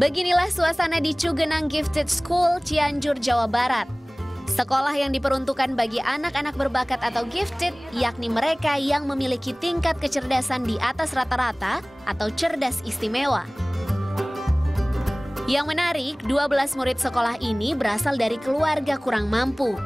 Beginilah suasana di Cugenang Gifted School, Cianjur, Jawa Barat. Sekolah yang diperuntukkan bagi anak-anak berbakat atau gifted, yakni mereka yang memiliki tingkat kecerdasan di atas rata-rata atau cerdas istimewa. Yang menarik, 12 murid sekolah ini berasal dari keluarga kurang mampu.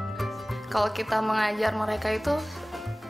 Kalau kita mengajar mereka itu,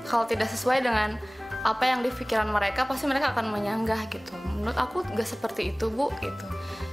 kalau tidak sesuai dengan apa yang di pikiran mereka, pasti mereka akan menyanggah gitu. Menurut aku gak seperti itu bu, gitu.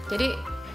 Jadi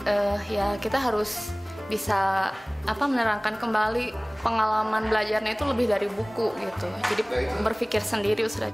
uh, ya kita harus bisa apa menerangkan kembali pengalaman belajarnya itu lebih dari buku gitu. Jadi berpikir sendiri sudah.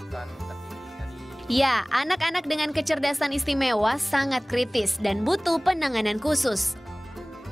Ya, anak-anak dengan kecerdasan istimewa sangat kritis dan butuh penanganan khusus.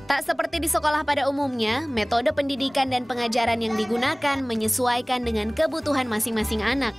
Tak seperti di sekolah pada umumnya, metode pendidikan dan pengajaran yang digunakan menyesuaikan dengan kebutuhan masing-masing anak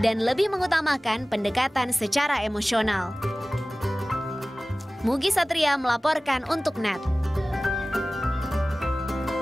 dan lebih mengutamakan pendekatan secara emosional. Mugi Satria melaporkan untuk NET.